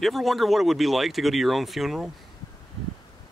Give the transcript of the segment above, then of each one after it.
You ever wonder what it would be like to go to your own funeral?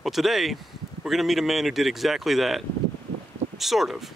Well, today we're going to meet a man who did exactly that. Sort of.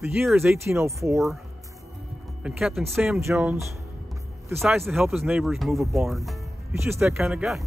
The year is 1804, and Captain Sam Jones decides to help his neighbors move a barn. He's just that kind of guy.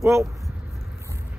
Well,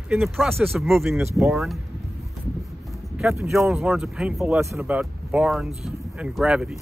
in the process of moving this barn, Captain Jones learns a painful lesson about barns and gravity.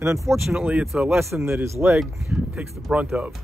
And unfortunately, it's a lesson that his leg takes the brunt of.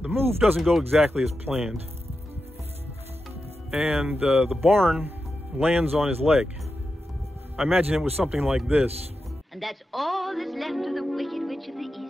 The move doesn't go exactly as planned. And uh, the barn lands on his leg. I imagine it was something like this. And that's all that's left of the Wicked Witch of the East.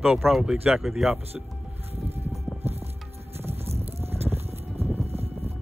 Though probably exactly the opposite.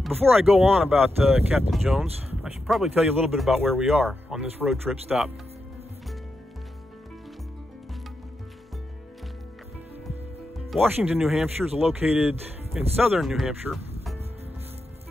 Before I go on about uh, Captain Jones, I should probably tell you a little bit about where we are on this road trip stop. Washington, New Hampshire is located in southern New Hampshire,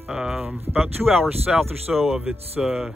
um, about two hours south or so of its uh,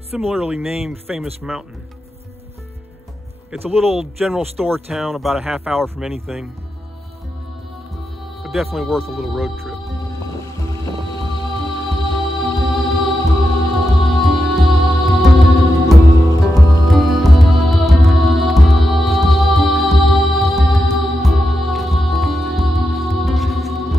similarly named famous mountain. It's a little general store town, about a half hour from anything, but definitely worth a little road trip.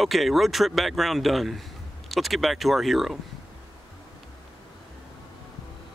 Okay, road trip background done. Let's get back to our hero.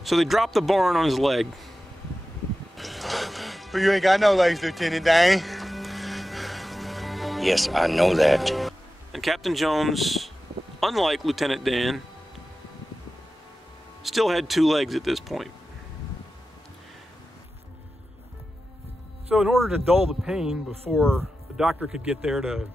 So they dropped the barn on his leg. But you ain't got no legs, Lieutenant Dan. Yes, I know that. And Captain Jones, unlike Lieutenant Dan, still had two legs at this point. So in order to dull the pain before the doctor could get there to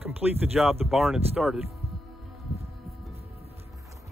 complete the job the barn had started.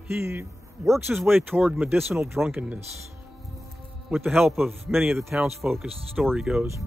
He works his way toward medicinal drunkenness with the help of many of the townsfolk as the story goes.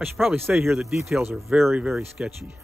I should probably say here that details are very, very sketchy.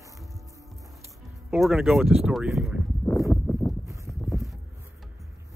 But we're going to go with the story anyway.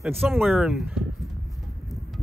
And somewhere in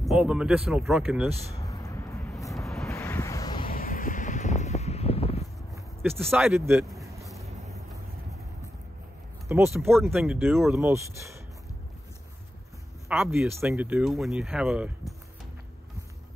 all the medicinal drunkenness, it's decided that the most important thing to do or the most obvious thing to do when you have a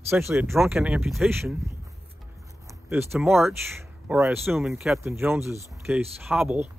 essentially a drunken amputation is to march or I assume in Captain Jones's case hobble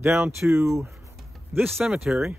down to this cemetery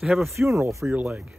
to have a funeral for your leg.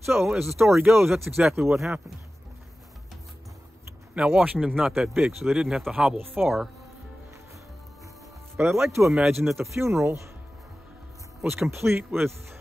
So, as the story goes, that's exactly what happened. Now, Washington's not that big, so they didn't have to hobble far. But I'd like to imagine that the funeral was complete with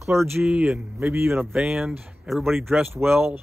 clergy and maybe even a band, everybody dressed well.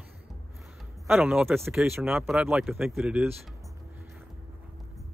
I don't know if that's the case or not, but I'd like to think that it is.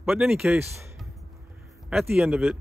But in any case, at the end of it,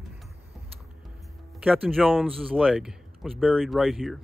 Captain Jones's leg was buried right here.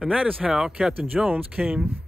And that is how Captain Jones came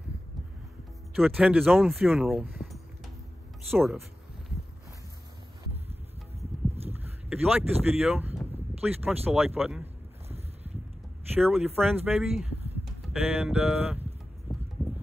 to attend his own funeral, sort of. If you like this video, please punch the like button. Share it with your friends maybe. And uh,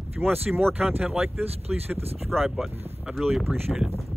if you want to see more content like this, please hit the subscribe button. I'd really appreciate it.